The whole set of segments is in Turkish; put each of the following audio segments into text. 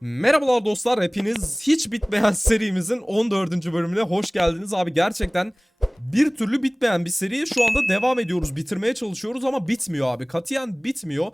Merhabalar dostlar hepiniz hiç bitmeyen serimizin 14. bölümüne hoş geldiniz. Abi gerçekten bir türlü bitmeyen bir seriye şu anda devam ediyoruz bitirmeye çalışıyoruz ama bitmiyor abi. Katiyen bitmiyor.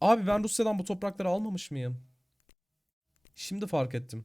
Abi ben Rusya'dan bu toprakları almamış mıyım? Şimdi fark ettim.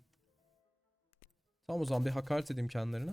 Tamam o zaman bir hakaret edeyim kendilerine.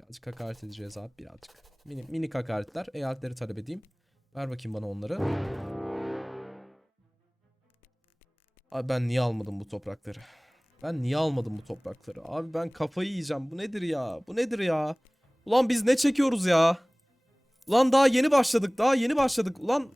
Birazcık hakaret edeceğiz abi birazcık. Mini, minik hakaretler eyaletleri talep edeyim. Ver bakayım bana onları Abi ben niye almadım bu toprakları? Ben niye almadım bu toprakları? Abi ben kafayı yiyeceğim. Bu nedir ya? Bu nedir ya? Ulan biz ne çekiyoruz ya? Ulan daha yeni başladık. Daha yeni başladık. Ulan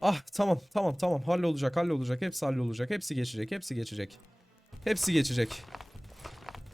Ah tamam tamam tamam hallolacak hallolacak. Hepsi hallolacak. Hepsi geçecek. Hepsi geçecek. Hepsi geçecek.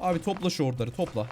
Abi topla şu orduları topla.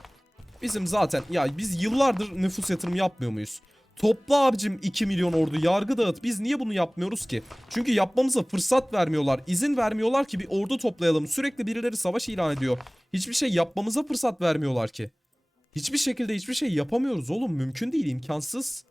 Bizim zaten ya biz yıllardır nüfus yatırım yapmıyor muyuz? Topla abicim 2 milyon ordu yargı dağıt. Biz niye bunu yapmıyoruz ki? Çünkü yapmamıza fırsat vermiyorlar. izin vermiyorlar ki bir ordu toplayalım. Sürekli birileri savaş ilan ediyor. Hiçbir şey yapmamıza fırsat vermiyorlar ki. Hiçbir şekilde hiçbir şey yapamıyoruz oğlum. Mümkün değil imkansız.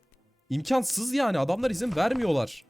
İmkansız yani adamlar izin vermiyorlar.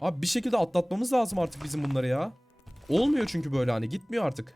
Abi bir şekilde atlatmamız lazım artık bizim bunları ya. Olmuyor çünkü böyle hani gitmiyor artık.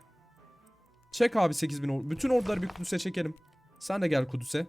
Çek abi 8000 ordu. Bütün orduları bir Kudüs'e çekelim. Sen de gel Kudüs'e.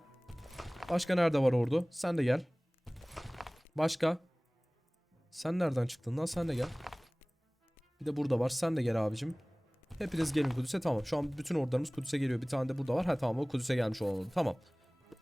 Başka nerede var ordu? Sen de gel. Başka? Sen nereden çıktın lan? Sen de gel. Bir de burada var. Sen de gel abicim. Hepiniz gelin Kudüs'e. Tamam. Şu an bütün ordularımız Kudüs'e geliyor. Bir tane de burada var. Ha tamam o Kudüs'e gelmiş olan. Tamam.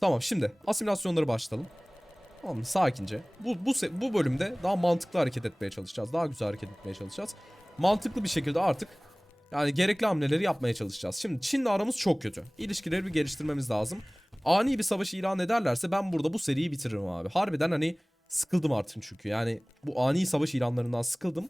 Tamam şimdi asimilasyonları başlayalım. Tamam mı? Sakince. Bu, bu, bu bölümde daha mantıklı hareket etmeye çalışacağız. Daha güzel hareket etmeye çalışacağız. Mantıklı bir şekilde artık yani gerekli hamleleri yapmaya çalışacağız. Şimdi Çin'le aramız çok kötü. İlişkileri bir geliştirmemiz lazım. Ani bir savaş ilan ederlerse ben burada bu seriyi bitiririm abi. Harbiden hani sıkıldım artık çünkü. Yani bu ani savaş ilanlarından sıkıldım.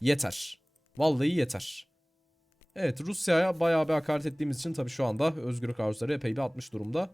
Yeter. Vallahi yeter. Evet Rusya'ya bayağı bir hakaret ettiğimiz için tabii şu anda özgürlük arzuları epey bir artmış durumda.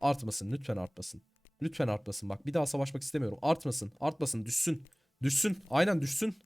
Artmasın lütfen artmasın. Lütfen artmasın bak bir daha savaşmak istemiyorum. Artmasın artmasın düşsün. Düşsün aynen düşsün.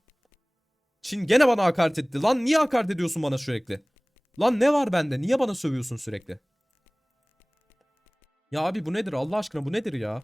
Çin gene bana hakaret etti. Lan niye hakaret ediyorsun bana sürekli? Lan ne var bende? Niye bana sövüyorsun sürekli? Ya abi bu nedir Allah aşkına bu nedir ya?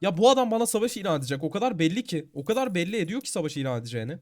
Ya bu adam bana savaş ilan edecek. O kadar belli ki. O kadar belli ediyor ki savaş ilan edeceğini.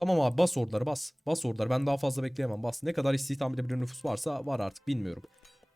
Tamam abi bas orduları bas. Bas orduları ben daha fazla bekleyemem bas. Ne kadar istihdam edebilir nüfus varsa var artık bilmiyorum.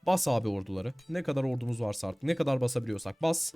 Bas abi orduları. Ne kadar ordumuz varsa artık. Ne kadar basabiliyorsak bas.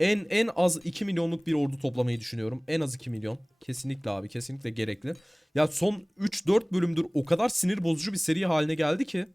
En en az 2 milyonluk bir ordu toplamayı düşünüyorum. En az 2 milyon. Kesinlikle abi kesinlikle gerekli. Ya son 3-4 bölümdür o kadar sinir bozucu bir seri haline geldi ki.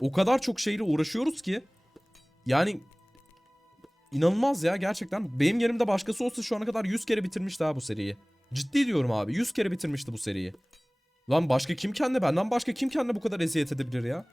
O kadar çok şeyle uğraşıyoruz ki. Yani inanılmaz ya gerçekten. Benim yerimde başkası olsa şu ana kadar 100 kere bitirmişti ha bu seriyi. Ciddi diyorum abi 100 kere bitirmişti bu seriyi. Lan başka kim kendine benden başka kim kendine bu kadar eziyet edebilir ya?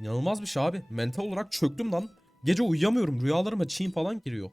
İnanılmaz bir şey abi. Mental olarak çöktüm lan. Gece uyuyamıyorum. Rüyalarıma Çin falan giriyor.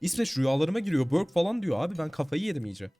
İsveç rüyalarıma giriyor. Berk falan diyor abi. Ben kafayı yedim iyice.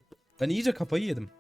Ben iyice kafayı yedim.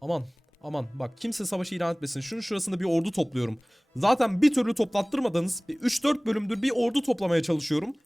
Aman. Aman. Bak kimse savaşı ilan etmesin. Şunun şurasında bir ordu topluyorum. Zaten bir türlü toplattırmadınız. 3-4 bölümdür bir ordu toplamaya çalışıyorum.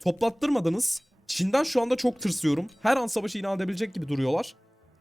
Toplattırmadınız. Çin'den şu anda çok tırsıyorum. Her an savaşı ilan edebilecek gibi duruyorlar.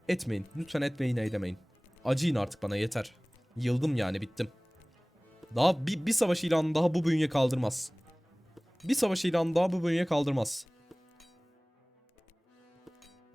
Etmeyin. Lütfen etmeyin eylemeyin. Acıyın artık bana yeter. Yıldım yani bittim. Daha bir, bir savaş ilanı daha bu bünye kaldırmaz. Bir savaş ilanı daha bu bünye kaldırmaz.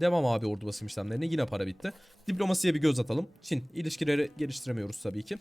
Devam abi ordu basım işlemlerine. Yine para bitti. Diplomasiye bir göz atalım. Çin. ilişkileri geliştiremiyoruz tabii ki.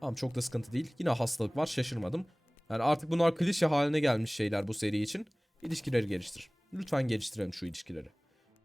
Tamam çok da sıkıntı değil. Yine hastalık var şaşırmadım. Yani artık bunlar klişe haline gelmiş şeyler bu seri için. İlişkileri geliştir. Lütfen geliştirelim şu ilişkileri.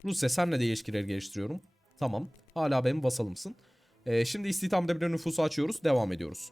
Rusya senle de ilişkileri geliştiriyorum. Tamam. Hala benim vasalımsın. Ee, şimdi istihdamda bir nüfusu açıyoruz. Devam ediyoruz.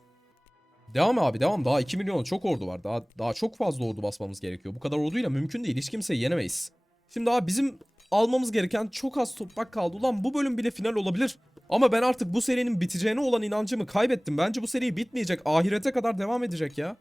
Devam abi devam. Daha 2 milyon çok ordu var. Daha, daha çok fazla ordu basmamız gerekiyor. Bu kadar orduyla mümkün değil. Hiç kimseyi yenemeyiz. Şimdi abi bizim almamız gereken çok az toprak kaldı. Ulan bu bölüm bile final olabilir. Ama ben artık bu serinin biteceğine olan inancımı kaybettim. Bence bu seri bitmeyecek. Ahirete kadar devam edecek ya.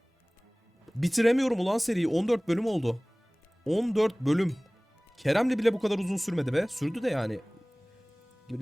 Bitiremiyorum ulan seriyi. 14 bölüm oldu. 14 bölüm. Kerem'le bile bu kadar uzun sürmedi be. Sürdü de yani.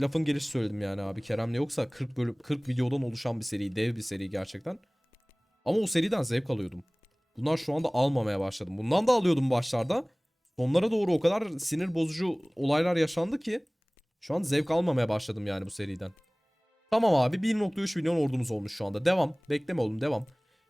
Lafın gelişi söyledim yani abi. Kerem'le yoksa 40 bölüm 40 videodan oluşan bir seri, dev bir seri gerçekten. Ama o seriden zevk alıyordum. Bunlar şu anda almamaya başladım. Bundan da alıyordum başlarda. Sonlara doğru o kadar sinir bozucu olaylar yaşandı ki şu an zevk almamaya başladım yani bu seriden. Tamam abi 1.3 milyon ordumuz olmuş şu anda. Devam. Bekleme oğlum devam.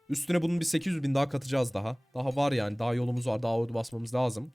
Üstüne bunun bir 800 bin daha katacağız daha. Daha var yani daha yolumuz var daha ordu basmamız lazım.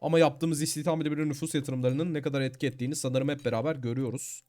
Ama yaptığımız istihdam edebilir nüfus yatırımlarının ne kadar etki ettiğini sanırım hep beraber görüyoruz.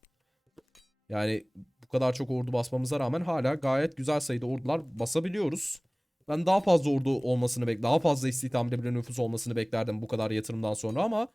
Yani bu kadar çok ordu basmamıza rağmen hala gayet güzel sayıda ordular basabiliyoruz. Ben daha fazla ordu olmasını bek daha fazla istihdam edebilir nüfus olmasını beklerdim bu kadar yatırımdan sonra ama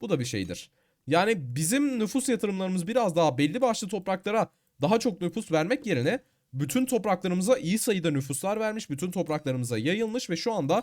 bu da bir şeydir. Yani bizim nüfus yatırımlarımız biraz daha belli başlı topraklara daha çok nüfus vermek yerine bütün topraklarımıza iyi sayıda nüfuslar vermiş, bütün topraklarımıza yayılmış ve şu anda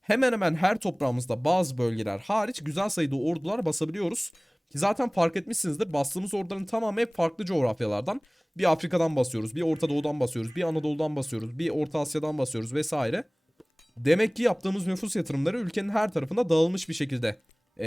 hemen hemen her toprağımızda bazı bölgeler hariç güzel sayıda ordular basabiliyoruz. Zaten fark etmişsinizdir bastığımız orduların tamamı hep farklı coğrafyalardan. Bir Afrika'dan basıyoruz, bir Orta Doğu'dan basıyoruz, bir Anadolu'dan basıyoruz, bir Orta Asya'dan basıyoruz vesaire. Demek ki yaptığımız nüfus yatırımları ülkenin her tarafına dağılmış bir şekilde eee,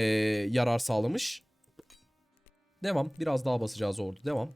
yarar sağlamış. Devam. Biraz daha basacağız ordu. Devam.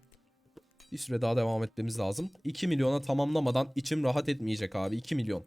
Bir süre daha devam etmemiz lazım. 2 milyona tamamlamadan içim rahat etmeyecek abi. 2 milyon.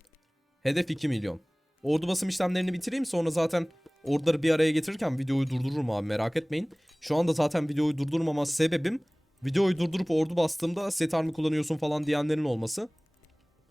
Hedef 2 milyon. Ordu basım işlemlerini bitireyim sonra zaten orduları bir araya getirirken videoyu durdururum abi merak etmeyin. Şu anda zaten videoyu durdurmama sebebim videoyu durdurup ordu bastığımda setar mı kullanıyorsun falan diyenlerin olması.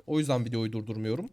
O yüzden videoyu durdurmuyorum.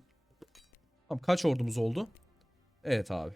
Tamam kaç ordumuz oldu? Evet abi.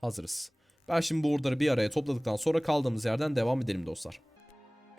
Hazırız. Ben şimdi bu orduları bir araya topladıktan sonra kaldığımız yerden devam edelim dostlar.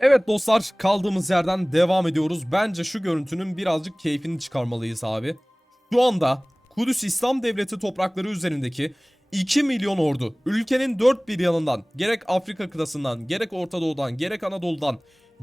Evet dostlar kaldığımız yerden devam ediyoruz. Bence şu görüntünün birazcık keyfini çıkarmalıyız abi. Şu anda Kudüs İslam Devleti toprakları üzerindeki 2 milyon ordu ülkenin dört bir yanından gerek Afrika kıtasından gerek Orta Doğu'dan gerek Anadolu'dan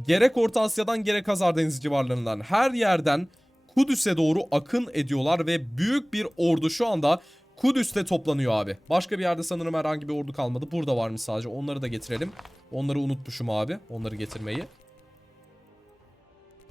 gerek Orta Asya'dan gerek Hazar Denizi civarlarından her yerden Kudüs'e doğru akın ediyorlar ve büyük bir ordu şu anda Kudüs'te toplanıyor abi. Başka bir yerde sanırım herhangi bir ordu kalmadı. Burada varmış sadece. Onları da getirelim. Onları unutmuşum abi. Onları getirmeyi.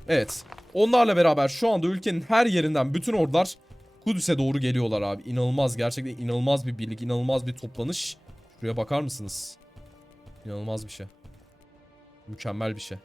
Evet. Onlarla beraber şu anda ülkenin her yerinden bütün ordular Kudüs'e doğru geliyorlar abi. İnanılmaz. Gerçekten inanılmaz bir birlik. inanılmaz bir toplanış. Şuraya bakar mısınız? İnanılmaz bir şey. Mükemmel bir şey.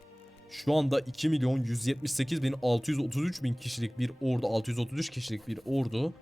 Şu anda 2 milyon 178 bin 633 bin kişilik bir ordu, 633 kişilik bir ordu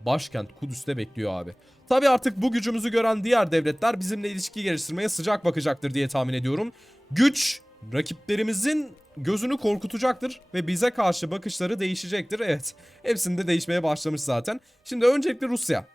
başkent Kudüs'te bekliyor abi. Tabi artık bu gücümüzü gören diğer devletler bizimle ilişki geliştirmeye sıcak bakacaktır diye tahmin ediyorum. Güç rakiplerimizin gözünü korkutacaktır ve bize karşı bakışları değişecektir. Evet hepsinde değişmeye başlamış zaten. Şimdi öncelikle Rusya.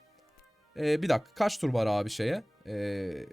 Ee, bir dakika kaç tur var abi şeye? Ee,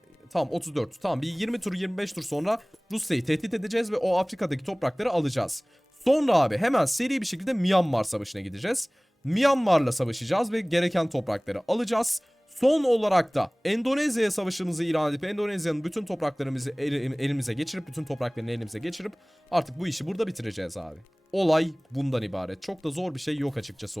tamam 34. Tamam bir 20 tur 25 tur sonra Rusya'yı tehdit edeceğiz ve o Afrika'daki toprakları alacağız. Sonra abi hemen seri bir şekilde Myanmar Savaşı'na gideceğiz. Myanmar'la savaşacağız ve gereken toprakları alacağız. Son olarak da Endonezya'ya savaşımızı ilan edip Endonezya'nın bütün topraklarımızı el- elimize geçirip bütün topraklarını elimize geçirip artık bu işi burada bitireceğiz abi. Olay bundan ibaret. Çok da zor bir şey yok açıkçası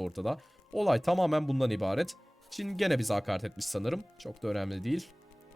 ortada. Olay tamamen bundan ibaret. Çin gene bize hakaret etmiş sanırım. Çok da önemli değil.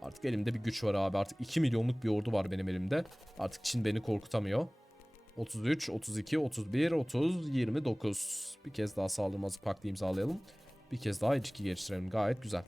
Artık elimde bir güç var abi. Artık 2 milyonluk bir ordu var benim elimde. Artık Çin beni korkutamıyor. 33, 32, 31, 30, 29. Bir kez daha saldırmazı paktı imzalayalım. Bir kez daha ilişki geliştirelim. Gayet güzel.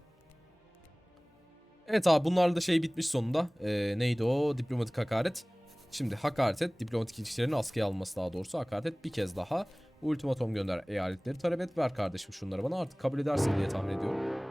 Evet abi bunlarla da şey bitmiş sonunda. Ee, neydi o? Diplomatik hakaret. Şimdi hakaret et. Diplomatik ilişkilerin askıya alınması daha doğrusu. Hakaret et. Bir kez daha. Ultimatom gönder eyaletleri talep et. Ver kardeşim şunları bana. Artık kabul edersin diye tahmin ediyorum.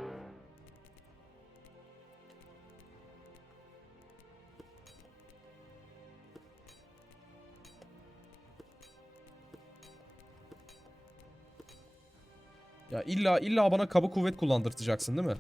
Ya illa illa bana kaba kuvvet kullandırtacaksın değil mi?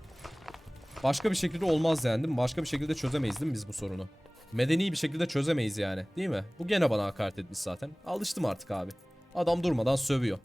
Başka bir şekilde olmaz yani değil mi? Başka bir şekilde çözemeyiz değil mi biz bu sorunu? Medeni bir şekilde çözemeyiz yani. Değil mi? Bu gene bana hakaret etmiş zaten. Alıştım artık abi. Adam durmadan sövüyor.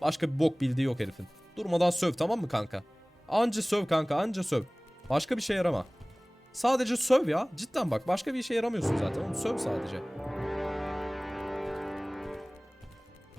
Başka bir bok bildiği yok herifin. Durmadan söv tamam mı kanka? Anca söv kanka anca söv. Başka bir şey yarama. Sadece söv ya. Cidden bak başka bir işe yaramıyorsun zaten. Onu söv sadece.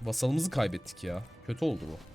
Vasalımızı kaybettik ya. Kötü oldu bu.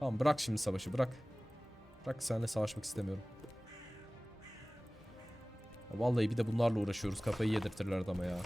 Tamam bırak şimdi savaşı bırak. Bırak seninle savaşmak istemiyorum. Vallahi bir de bunlarla uğraşıyoruz. Kafayı yedirtirler adama ya.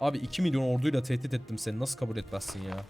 Abi 2 milyon orduyla tehdit ettim seni. Nasıl kabul etmezsin ya?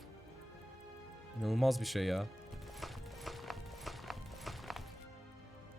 İnanılmaz bir şey ya.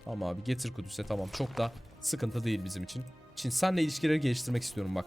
Tamam abi getir Kudüs'e tamam. Çok da sıkıntı değil bizim için. Çin senle ilişkileri geliştirmek istiyorum bak.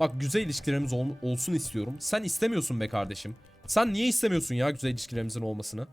Bak güzel ilişkilerimiz ol- olsun istiyorum. Sen istemiyorsun be kardeşim. Sen niye istemiyorsun ya güzel ilişkilerimizin olmasını?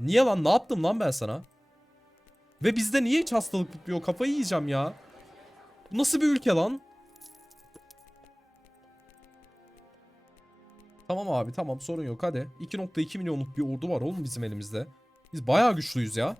Niye lan? Ne yaptım lan ben sana? Ve bizde niye hiç hastalık bitmiyor? Kafayı yiyeceğim ya. Bu nasıl bir ülke lan? Tamam abi tamam sorun yok hadi. 2.2 milyonluk bir ordu var oğlum bizim elimizde. Biz bayağı güçlüyüz ya.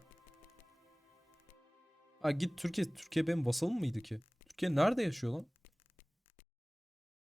Ha git Türkiye. Türkiye benim vasalım mıydı ki? Türkiye nerede yaşıyor lan?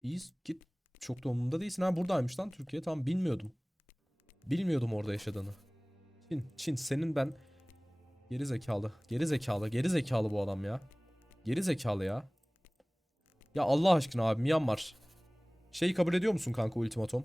İyiyiz git. Çok da umurumda değilsin. Ha buradaymış lan Türkiye. Tamam bilmiyordum. Bilmiyordum orada yaşadığını. Çin, Çin senin ben geri zekalı. Geri zekalı. Geri zekalı bu adam ya. Geri zekalı ya. Ya Allah aşkına abi Myanmar. Şeyi kabul ediyor musun kanka ultimatom?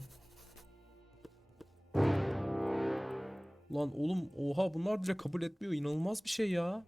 Lan oğlum oha bunlar bile kabul etmiyor. İnanılmaz bir şey ya.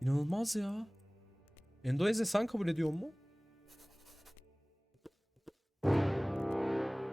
İnanılmaz ya. Endonezya sen kabul ediyor mu?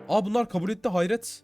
Aa bunlar kabul etti hayret.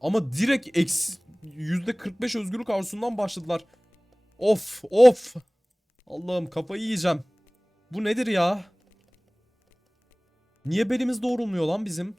Ama direkt eksi %45 özgürlük arzusundan başladılar. Of of. Allah'ım kafayı yiyeceğim. Bu nedir ya? Niye belimiz doğrulmuyor lan bizim?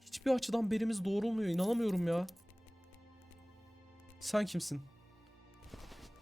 Hiçbir açıdan belimiz doğrulmuyor. İnanamıyorum ya. Sen kimsin?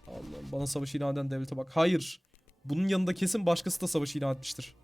Allah'ım bana savaş ilan eden devlete bak. Hayır. Bunun yanında kesin başkası da savaş ilan etmiştir.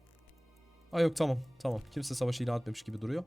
Ha yok tamam tamam. Kimse savaş ilan etmemiş gibi duruyor.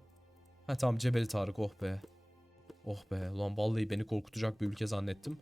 Ha tamam Cebeli Tarık oh be. Oh be ulan vallahi beni korkutacak bir ülke zannettim.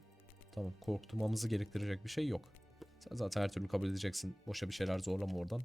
Tamam korkutmamızı gerektirecek bir şey yok. Sen zaten her türlü kabul edeceksin. Boşa bir şeyler zorlama oradan.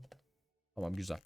Tamam güzel.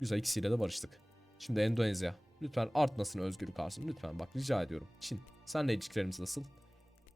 Güzel ikisiyle de barıştık. Şimdi Endonezya. Lütfen artmasın özgürlük artsın. Lütfen bak rica ediyorum. Çin. Senle ilişkilerimiz nasıl?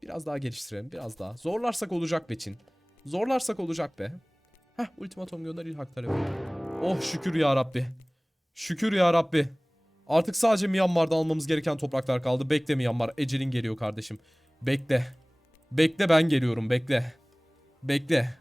Biraz daha geliştirelim. Biraz daha. Zorlarsak olacak be Çin. Zorlarsak olacak be. Heh ultimatom gönder ilhak talebi. Oh şükür ya Rabbi. Şükür ya Rabbi. Artık sadece Myanmar'da almamız gereken topraklar kaldı. Bekle Myanmar. Ecelin geliyor kardeşim. Bekle. Bekle ben geliyorum. Bekle. Bekle.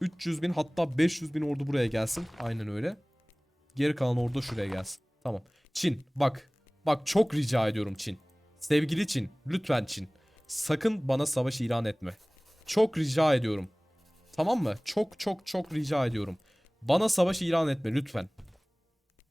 300 bin hatta 500 bin ordu buraya gelsin. Aynen öyle. Geri kalan ordu şuraya gelsin. Tamam. Çin bak. Bak çok rica ediyorum Çin. Sevgili Çin. Lütfen Çin. Sakın bana savaş ilan etme. Çok rica ediyorum. Tamam mı? Çok çok çok rica ediyorum. Bana savaş ilan etme lütfen.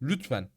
Lütfen.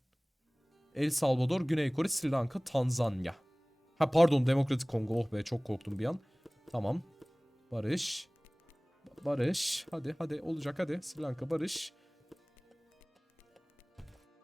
El Salvador, Güney Kore, Sri Lanka, Tanzanya. Ha pardon Demokratik Kongo. Oh be çok korktum bir an. Tamam. Barış. Barış. Hadi hadi olacak hadi. Sri Lanka barış.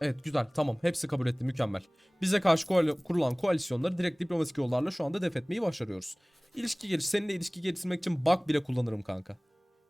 Evet güzel tamam hepsi kabul etti mükemmel. Bize karşı koal- kurulan koalisyonları direkt diplomatik yollarla şu anda def etmeyi başarıyoruz. İlişki geliş seninle ilişki geliştirmek için bug bile kullanırım kanka.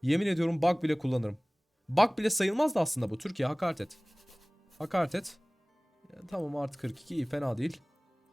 Yemin ediyorum bug bile kullanırım. Bug bile sayılmaz da aslında bu. Türkiye hakaret et. Hakaret et. Ya, tamam artı 42 iyi fena değil.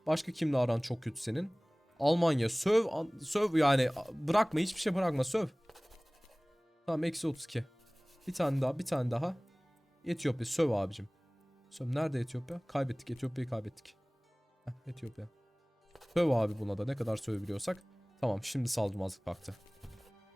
Başka kimle aran çok kötü senin? Almanya söv söv yani bırakma hiçbir şey bırakma söv. Tamam eksi 32. Bir tane daha bir tane daha. Etiyopya söv abicim. Söv nerede Etiyopya? Kaybettik Etiyopya'yı kaybettik. Heh, Etiyopya. Söv abi buna da ne kadar sövebiliyorsak. Tamam şimdi saldırmazlık baktı.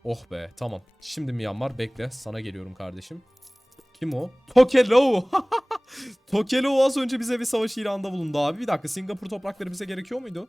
Oh be tamam. Şimdi Myanmar bekle sana geliyorum kardeşim. Kim o? Tokelou. Tokelou az önce bize bir savaş ilanında bulundu abi. Bir dakika Singapur toprakları bize gerekiyor muydu?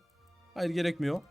Hayır gerekmiyor.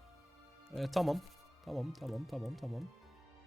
Ee, tamam. Tamam tamam tamam tamam.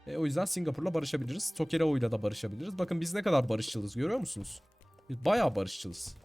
E, o yüzden Singapur'la barışabiliriz. Tokelou'yla da barışabiliriz. Bakın biz ne kadar barışçılız görüyor musunuz? Biz bayağı barışçılız.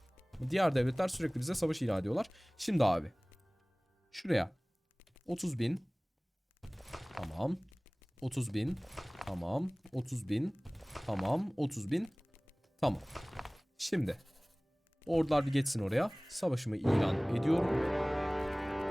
Diğer devletler sürekli bize savaş ilan ediyorlar. Şimdi abi. Şuraya. 30 bin. Tamam. 30 bin. Tamam. 30 bin. Tamam. 30 bin. Tamam. Şimdi. Ordular bir geçsin oraya. Savaşımı ilan ediyorum.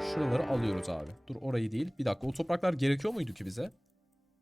Şuraları alıyoruz abi. Dur orayı değil. Bir dakika o topraklar gerekiyor muydu ki bize?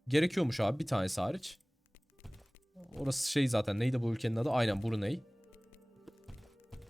Gerekiyormuş abi bir tanesi hariç. Orası şey zaten neydi bu ülkenin adı? Aynen Brunei.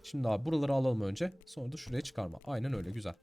Şimdi abi buraları alalım önce. Sonra da şuraya çıkarma. Aynen öyle güzel.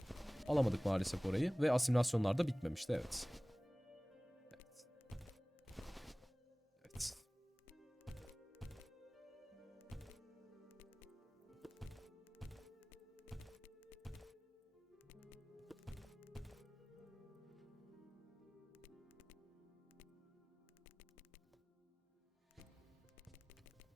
Alamadık maalesef orayı. Ve asimilasyonlar da bitmemişti evet.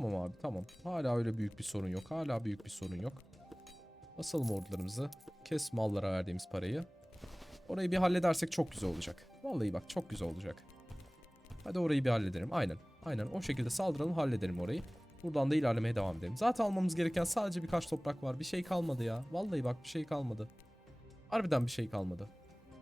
Tamam abi tamam. Hala öyle büyük bir sorun yok. Hala büyük bir sorun yok. Basalım ordularımızı. Kes mallara verdiğimiz parayı. Orayı bir halledersek çok güzel olacak. Vallahi bak çok güzel olacak. Hadi orayı bir halledelim. Aynen. Aynen o şekilde saldıralım halledelim orayı. Buradan da ilerlemeye devam edelim. Zaten almamız gereken sadece birkaç toprak var. Bir şey kalmadı ya. Vallahi bak bir şey kalmadı. Harbiden bir şey kalmadı.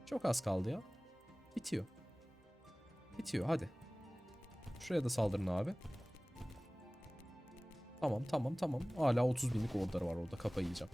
Çok az kaldı ya. Bitiyor. Bitiyor hadi. Şuraya da saldırın abi. Tamam tamam tamam. Hala 30 binlik order var orada kafayı yiyeceğim.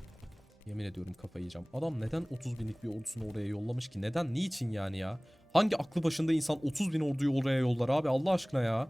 Yemin ediyorum kafayı yiyeceğim. Adam neden 30 binlik bir ordusunu oraya yollamış ki? Neden? Niçin yani ya? Hangi aklı başında insan 30 bin orduyu oraya yollar abi Allah aşkına ya?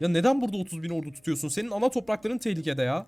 Ya neden burada 30 bin ordu tutuyorsun? Senin ana toprakların tehlikede ya.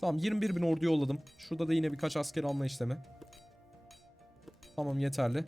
Tamam 21 bin ordu yolladım. Şurada da yine birkaç asker alma işlemi. Tamam yeterli.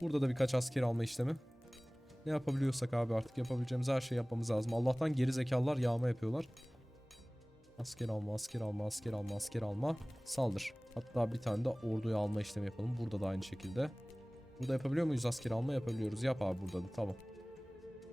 Burada da birkaç asker alma işlemi. Ne yapabiliyorsak abi artık yapabileceğimiz her şeyi yapmamız lazım. Allah'tan geri zekalılar yağma yapıyorlar. Asker alma, asker alma, asker alma, asker alma. Saldır. Hatta bir tane de orduya alma işlemi yapalım. Burada da aynı şekilde. Burada yapabiliyor muyuz asker alma? Yapabiliyoruz. Yap abi burada da. Tamam.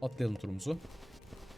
Atlayalım turumuzu.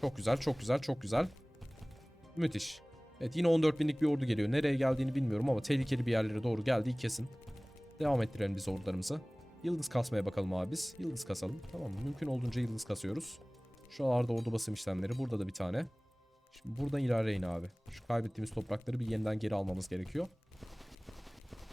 Çok güzel, çok güzel, çok güzel. Müthiş. Evet yine 14 binlik bir ordu geliyor. Nereye geldiğini bilmiyorum ama tehlikeli bir yerlere doğru geldiği kesin. Devam ettirelim biz ordularımızı. Yıldız kasmaya bakalım abi biz. Yıldız kasalım. Tamam mı? Mümkün olduğunca yıldız kasıyoruz. Şuralarda ordu basım işlemleri. Burada da bir tane. Şimdi buradan ilerleyin abi. Şu kaybettiğimiz toprakları bir yeniden geri almamız gerekiyor.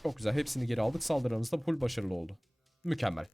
Çok güzel. Hepsini geri aldık. Saldırımız da full başarılı oldu. Mükemmel.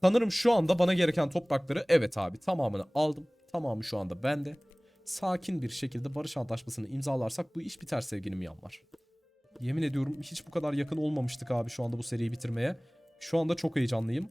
Sanırım şu anda bana gereken toprakları evet abi tamamını aldım. Tamamı şu anda bende. Sakin bir şekilde barış antlaşmasını imzalarsak bu iş biter sevgilim yanlar. Yemin ediyorum hiç bu kadar yakın olmamıştık abi şu anda bu seriyi bitirmeye. Şu anda çok heyecanlıyım.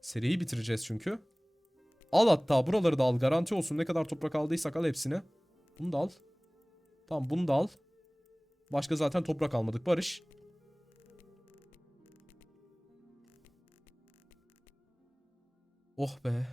Seriyi bitireceğiz çünkü. Al hatta buraları da al garanti olsun ne kadar toprak aldıysak al hepsini. Bunu da al. Tamam bunu da al. Başka zaten toprak almadık Barış. Oh be.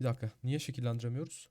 Bir dakika. Niye şekillendiremiyoruz?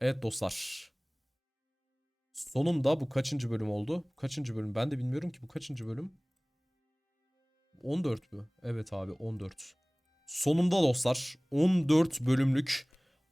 Evet dostlar. Sonunda bu kaçıncı bölüm oldu? Kaçıncı bölüm? Ben de bilmiyorum ki bu kaçıncı bölüm? 14 mü? Evet abi 14. Sonunda dostlar 14 bölümlük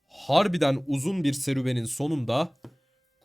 harbiden uzun bir serüvenin sonunda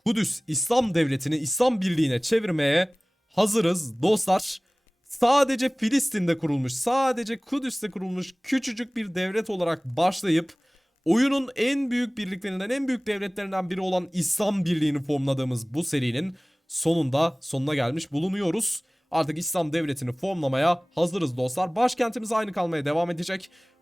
Kudüs İslam Devleti'ni İslam Birliği'ne çevirmeye hazırız dostlar. Sadece Filistin'de kurulmuş, sadece Kudüs'te kurulmuş küçücük bir devlet olarak başlayıp oyunun en büyük birliklerinden, en büyük devletlerinden biri olan İslam Birliği'ni formladığımız bu serinin sonunda sonuna gelmiş bulunuyoruz. Artık İslam Devleti'ni formlamaya hazırız dostlar. Başkentimiz aynı kalmaya devam edecek.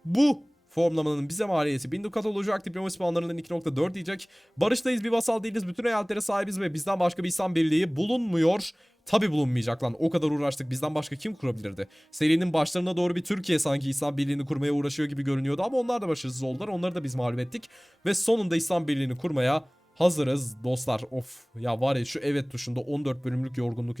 Bu formlamanın bize maliyeti 1000 dukat olacak. Diplomasi puanlarından 2.4 diyecek. Barıştayız bir vasal değiliz. Bütün eyaletlere sahibiz ve bizden başka bir İslam Birliği bulunmuyor. Tabi bulunmayacak lan. O kadar uğraştık. Bizden başka kim kurabilirdi? Serinin başlarına doğru bir Türkiye sanki İslam Birliği'ni kurmaya uğraşıyor gibi görünüyordu ama onlar da başarısız oldular. Onları da biz mağlup ettik. Ve sonunda İslam Birliği'ni kurmaya hazırız dostlar. Of ya var ya şu evet tuşunda 14 bölümlük yorgunluk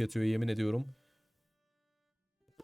yatıyor yemin ediyorum.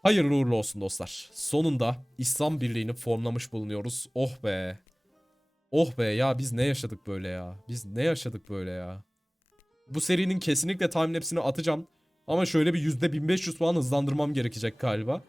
Hayırlı uğurlu olsun dostlar. Sonunda İslam Birliği'ni formlamış bulunuyoruz. Oh be. Oh be ya biz ne yaşadık böyle ya. Biz ne yaşadık böyle ya. Bu serinin kesinlikle timelapse'ini atacağım. Ama şöyle bir %1500 puan hızlandırmam gerekecek galiba.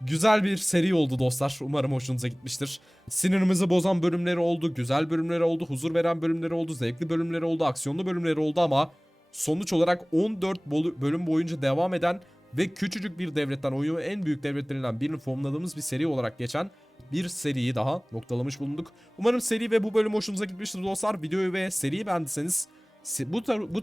Güzel bir seri oldu dostlar. Umarım hoşunuza gitmiştir. Sinirimizi bozan bölümleri oldu, güzel bölümleri oldu, huzur veren bölümleri oldu, zevkli bölümleri oldu, aksiyonlu bölümleri oldu ama sonuç olarak 14 bolu- bölüm boyunca devam eden ve küçücük bir devletten oyunun en büyük devletlerinden birini formladığımız bir seri olarak geçen bir seriyi daha noktalamış bulunduk. Umarım seri ve bu bölüm hoşunuza gitmiştir dostlar. Videoyu ve seriyi beğendiyseniz se- bu, tar- bu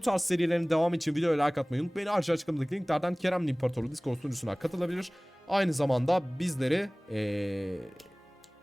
tarz serilerin devamı için videoya like atmayı unutmayın. Ayrıca açıklamadaki linklerden Kerem İmparatorluğu Discord sunucusuna katılabilir. Aynı zamanda bizleri ee...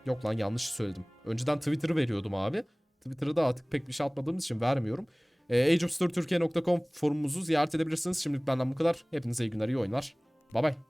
yok lan yanlış söyledim. Önceden Twitter'ı veriyordum abi. Twitter'ı da artık pek bir şey atmadığımız için vermiyorum. E, ageofstorturkiye.com forumumuzu ziyaret edebilirsiniz. Şimdilik benden bu kadar. Hepinize iyi günler, iyi oyunlar. Bay bay.